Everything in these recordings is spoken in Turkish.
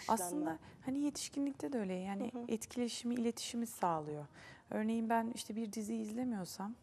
dışlanma. Aslında hani yetişkinlikte de öyle yani etkileşimi, iletişimi sağlıyor. Örneğin ben işte bir dizi izlemiyorsam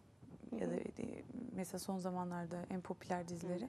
ya da e, mesela son zamanlarda en popüler dizileri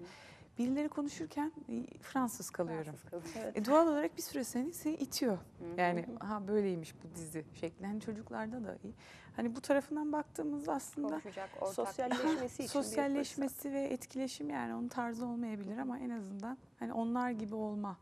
birileri konuşurken e, Fransız kalıyorum. Fransız kalıyor. Evet. E, doğal olarak bir süre seni, seni itiyor. Yani ha böyleymiş bu dizi şekli. Hani çocuklarda da iyi. Hani bu tarafından baktığımızda aslında Konuşacak ortak Sosyalleşmesi için sosyalleşmesi ve etkileşim yani onun tarzı olmayabilir ama en azından hani onlar gibi olma.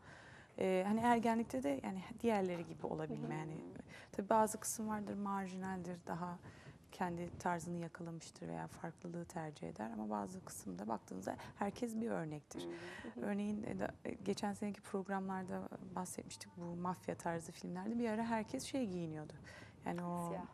Ee, hani ergenlikte de yani diğerleri gibi olabilme yani tabii bazı kısım vardır marjinaldir daha kendi tarzını yakalamıştır veya farklılığı tercih eder ama bazı kısımda baktığınızda herkes bir örnektir. Örneğin e, e, geçen seneki programlarda bahsetmiştik bu mafya tarzı filmlerde bir ara herkes şey giyiniyordu. Yani o Siyah.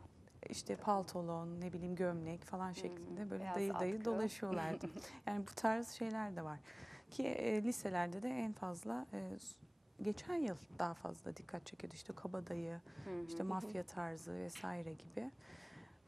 işte paltolon, ne bileyim gömlek falan şeklinde böyle Beyaz dayı dayı atkı. dolaşıyorlardı. yani bu tarz şeyler de var. Ki e, liselerde de en fazla e, geçen yıl daha fazla dikkat çekiyordu. İşte kabadayı, işte mafya tarzı vesaire gibi.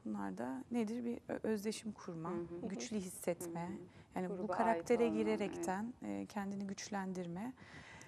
Bunlar da nedir? Bir özdeşim kurma, güçlü hissetme. Yani bu Gruba ait karaktere olma, girerekten e, kendini güçlendirme.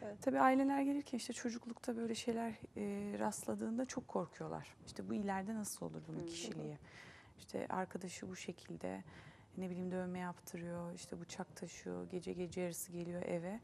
Evet. Tabii aileler gelirken işte çocuklukta böyle şeyler e, rastladığında çok korkuyorlar. İşte bu ileride nasıl olur bunun kişiliği? İşte arkadaşı bu şekilde ne bileyim dövme yaptırıyor, işte bıçak taşıyor, gece gece yarısı geliyor eve.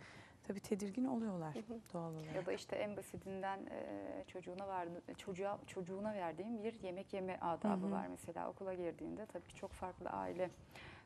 Tabii tedirgin oluyorlar doğal olarak. Ya da işte en basitinden e, çocuğuna verdi, çocuğa çocuğuna verdiğim bir yemek yeme adabı var mesela okula girdiğinde tabii çok farklı aile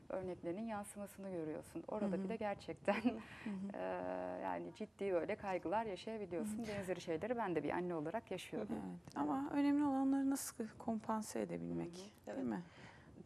örneklerinin yansımasını görüyorsun. Orada bile gerçekten e, yani ciddi böyle kaygılar yaşayabiliyorsun. Benzeri şeyleri ben de bir anne olarak yaşıyorum. Evet. Ama önemli olan onları nasıl kompanse edebilmek, Evet. değil mi?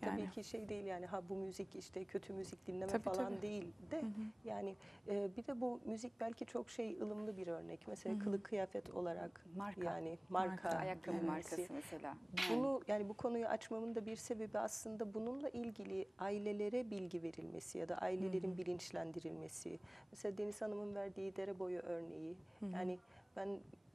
Tabii Yani. ki şey değil yani ha bu müzik işte kötü müzik dinleme Tabii, falan tabii. değil de yani e, bir de bu müzik belki çok şey ılımlı bir örnek. Mesela kılık kıyafet olarak Marka. yani marka, Marka, Ayakkabı giymesi. markası mesela. Bunu yani bu konuyu açmamın da bir sebebi aslında bununla ilgili ailelere bilgi verilmesi ya da ailelerin bilinçlendirilmesi. Mesela Deniz Hanım'ın verdiği dere boyu örneği. Yani ben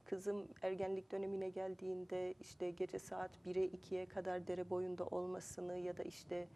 kızım ergenlik dönemine geldiğinde işte gece saat 1'e 2'ye kadar dere boyunda olmasını ya da işte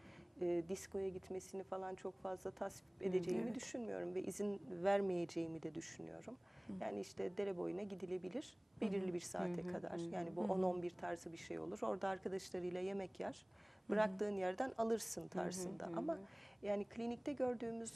e, diskoya gitmesini falan çok fazla tasvip edeceğimi evet. düşünmüyorum ve izin vermeyeceğimi de düşünüyorum. Yani işte dere boyuna gidilebilir belirli bir saate kadar. Yani bu 10-11 tarzı bir şey olur. Orada arkadaşlarıyla yemek yer. Bıraktığın yerden alırsın tarzında. Ama yani klinikte gördüğümüz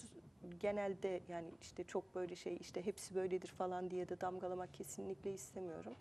genelde yani işte çok böyle şey işte hepsi böyledir falan diye de damgalamak kesinlikle istemiyorum.